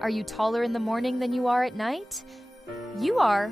Are you taller in the morning than you are at night? You are.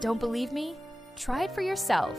Don't believe me? Try it for yourself.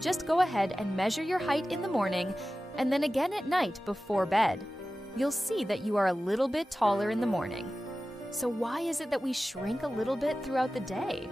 Just go ahead and measure your height in the morning and then again at night before bed. You'll see that you are a little bit taller in the morning. So, why is it that we shrink a little bit throughout the day?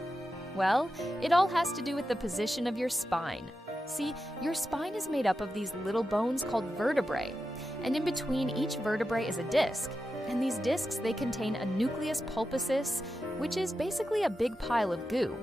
Well, it all has to do with the position of your spine. See, your spine is made up of these little bones called vertebrae, and in between each vertebrae is a disc. And these discs, they contain a nucleus pulposus, which is basically a big pile of goo.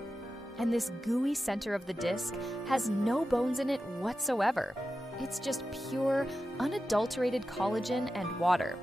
And this gooey center of the disc has no bones in it whatsoever. It's just pure, unadulterated collagen and water.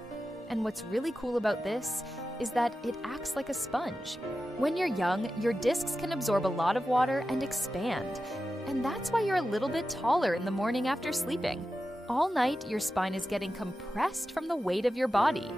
And what's really cool about this is that it acts like a sponge. When you're young, your discs can absorb a lot of water and expand. And that's why you're a little bit taller in the morning after sleeping. All night, your spine is getting compressed from the weight of your body.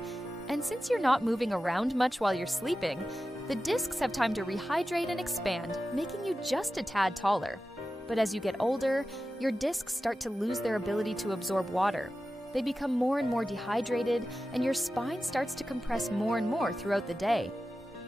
And since you're not moving around much while you're sleeping, the discs have time to rehydrate and expand, making you just a tad taller. But as you get older, your discs start to lose their ability to absorb water. They become more and more dehydrated, and your spine starts to compress more and more throughout the day.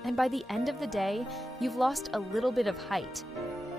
And by the end of the day, you've lost a little bit of height.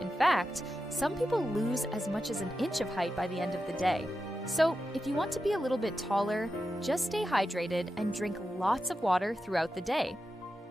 In fact, some people lose as much as an inch of height by the end of the day. So, if you want to be a little bit taller, just stay hydrated and drink lots of water throughout the day.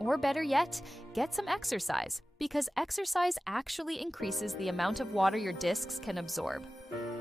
Or better yet, get some exercise, because exercise actually increases the amount of water your discs can absorb.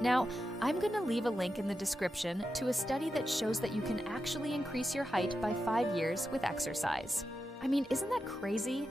Now, I'm going to leave a link in the description to a study that shows that you can actually increase your height by five years with exercise. I mean, isn't that crazy?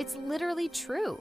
It's literally true.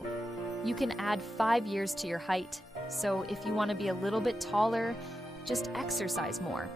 You can add five years to your height, so if you want to be a little bit taller, just exercise more.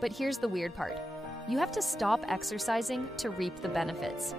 But here's the weird part you have to stop exercising to reap the benefits.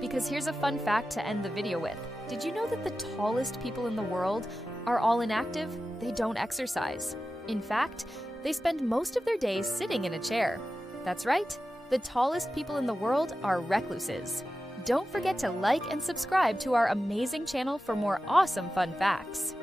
Because here's a fun fact to end the video with. Did you know that the tallest people in the world are all inactive? They don't exercise. In fact, they spend most of their days sitting in a chair. That's right, the tallest people in the world are recluses. Don't forget to like and subscribe to our amazing channel for more awesome fun facts.